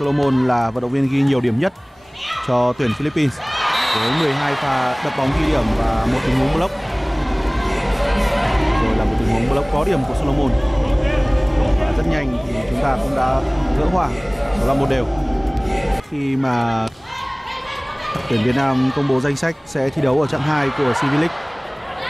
Solomon là vận động viên ghi nhiều điểm nhất cho tuyển Philippines với 12 pha đập bóng ghi điểm và một tình huống block. Rồi là một tình huống block có điểm của Solomon. Và rất nhanh thì chúng ta cũng đã gỡ hòa, đó là một đều. Khi mà tuyển Việt Nam công bố danh sách sẽ thi đấu ở trận 2 của CV League.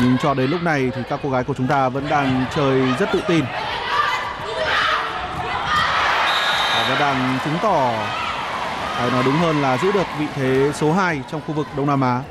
Nhưng cho đến lúc này thì các cô gái của chúng ta vẫn đang chơi rất tự tin và đang chứng tỏ à, hay nói đúng hơn là giữ được vị thế số 2 trong khu vực Đông Nam Á.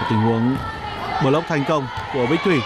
Một tình huống block thành công của Bích Thủy.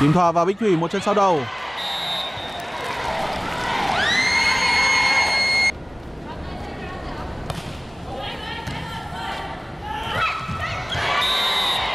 Kim Thoa và Bích Thủy một chân sau đầu.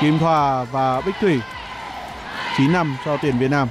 Kim Thoa và Bích Thủy 9 năm cho tuyển Việt Nam.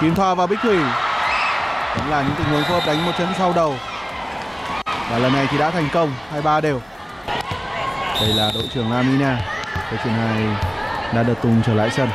Kim Thoa và Bích Thủy Vẫn là những tình huống phối hợp đánh một chân sau đầu. Và lần này thì đã thành công 23 đều. Đây là đội trưởng Lamina. Đội trưởng này đã được tung trở lại sân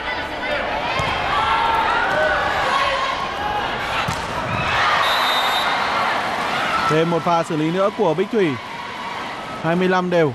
Thêm một pha xử lý nữa của Bích Thủy 25 đều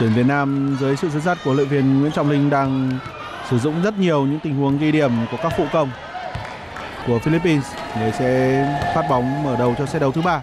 Tuyển Việt Nam dưới sự dẫn dắt của luyện viên Nguyễn Trọng Linh đang sử dụng rất nhiều những tình huống ghi điểm của các phụ công của Philippines để sẽ phát bóng mở đầu cho set đấu thứ ba.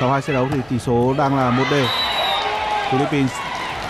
Sau hai set đấu thì tỷ số đang là một đều. Philippines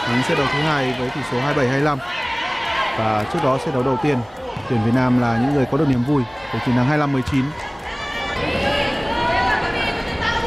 thắng set đấu thứ hai với tỷ số 27-25 và trước đó set đấu đầu tiên, tuyển Việt Nam là những người có được niềm vui với chiến thắng 25-19.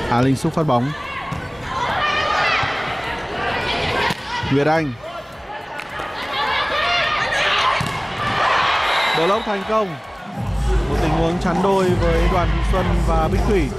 Hà Linh xúc phát bóng. Nguyệt Anh. Block thành công. Một tình huống chắn đôi với Đoàn Thị Xuân và Bích Thủy.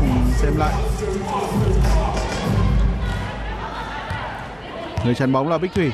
Cùng xem lại. Người chắn bóng là Bích Thủy.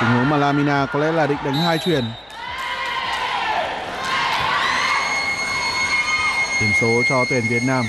tình huống mà Lamina có lẽ là định đánh hai chuyền điểm số cho tuyển Việt Nam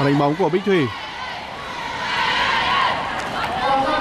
đánh bóng của Bích Thủy.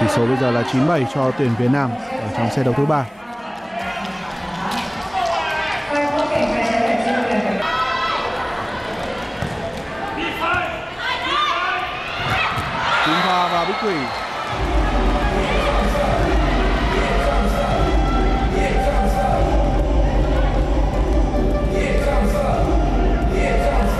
Tỷ số bây giờ là 97 cho tuyển Việt Nam ở trong set đấu thứ ba.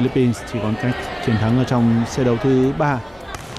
Philippines chỉ còn cách chiến thắng ở trong set đấu thứ ba.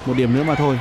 Một điểm nữa mà thôi.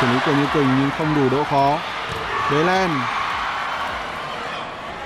Xử lý của Như Quỳnh nhưng không đủ độ khó. Bế lên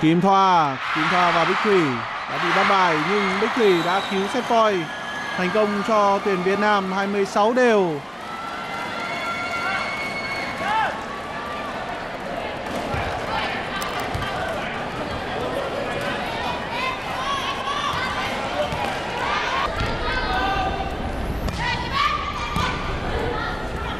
Kim Thoa. Kim Thoa và Bích Thủy đã bị bắt bài, nhưng Bích Thủy đã cứu set point thành công cho tuyển Việt Nam 26 đều.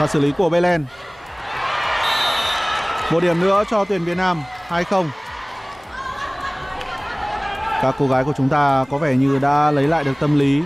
Và xử lý của Belen. Một điểm nữa cho tuyển Việt Nam 2-0 các cô gái của chúng ta có vẻ như đã lấy lại được tâm lý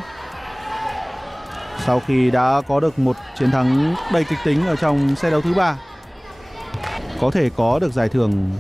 sau khi đã có được một chiến thắng đầy kịch tính ở trong set đấu thứ ba. Có thể có được giải thưởng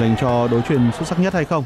dành cho đối truyền xuất sắc nhất hay không?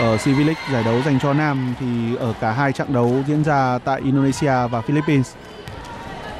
Ở CV League giải đấu dành cho nam thì ở cả hai trận đấu diễn ra tại Indonesia và Philippines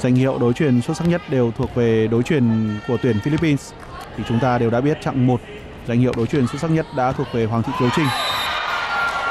danh hiệu đối truyền xuất sắc nhất đều thuộc về đối truyền của tuyển Philippines thì chúng ta đều đã biết chặng 1 danh hiệu đối truyền xuất sắc nhất đã thuộc về Hoàng Thị Kiều Trinh.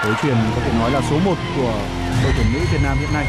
Đối truyền có thể nói là số 1 của đội tuyển nữ Việt Nam hiện nay.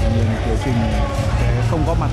Tuy nhiên Kiều Trinh sẽ không có mặt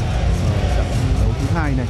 ở trận đấu thứ hai này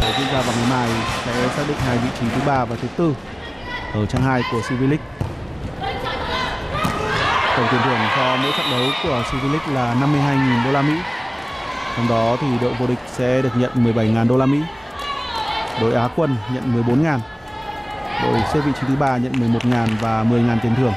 để diễn ra vào ngày mai sẽ xác định hai vị trí thứ ba và thứ tư ở trang 2 của CV League. Tổng tiền thưởng cho mỗi trận đấu của CV League là 52.000 đô la Mỹ. Trong đó thì đội vô địch sẽ được nhận 17.000 đô la Mỹ. Đội Á quân nhận 14.000. Đội xếp vị trí thứ ba nhận 11.000 và 10.000 tiền thưởng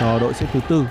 cho đội xếp thứ tư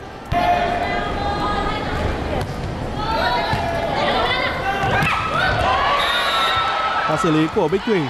và xử lý của Bích Thủy.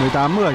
18 10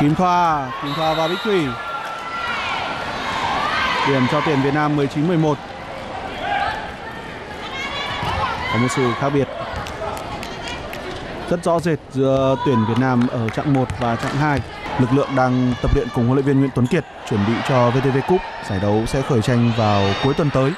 Kim Thoa, Kim Thoa và Bích Thủy. Điểm cho tuyển Việt Nam 19-11 Có một sự khác biệt. Rất rõ rệt giữa tuyển Việt Nam ở chặng 1 và chặng 2 lực lượng đang tập luyện cùng huấn luyện viên Nguyễn Tuấn Kiệt chuẩn bị cho VTV Cup. Giải đấu sẽ khởi tranh vào cuối tuần tới.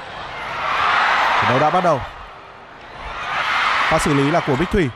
Giải đấu đã bắt đầu. Pha xử lý là của Bích Thủy.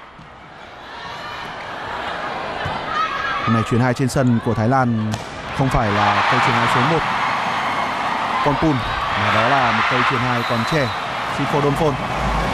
Hôm nay chuyến hai trên sân của Thái Lan không phải là cây chuyền hai số 1 con Pun, mà đó là một cây chuyền hai còn trẻ Sifo Donphon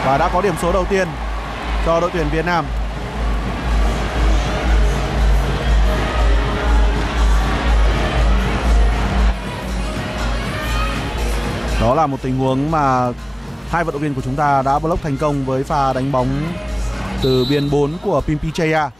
và đã có điểm số đầu tiên cho đội tuyển Việt Nam Đó là một tình huống mà hai vận động viên của chúng ta đã block thành công với pha đánh bóng từ biên 4 của Pimpichaya.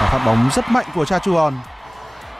Và phát bóng rất mạnh của Cha Chuon.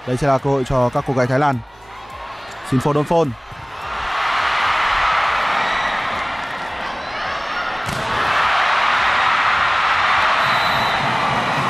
Đây sẽ là cơ hội cho các cô gái Thái Lan. Xin phone phôn.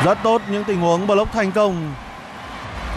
Rất tốt những tình huống block thành công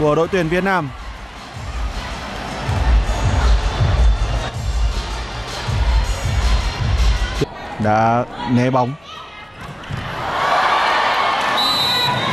của đội tuyển Việt Nam. Đã né bóng.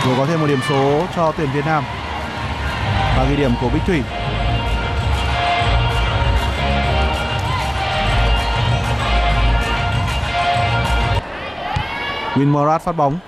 Vừa có thêm một điểm số cho tuyển Việt Nam. Và ghi điểm của Bích Thủy. Win Morat phát bóng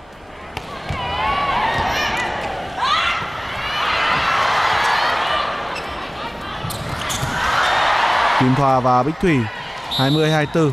Kim Thoa và Bích Thủy 20 24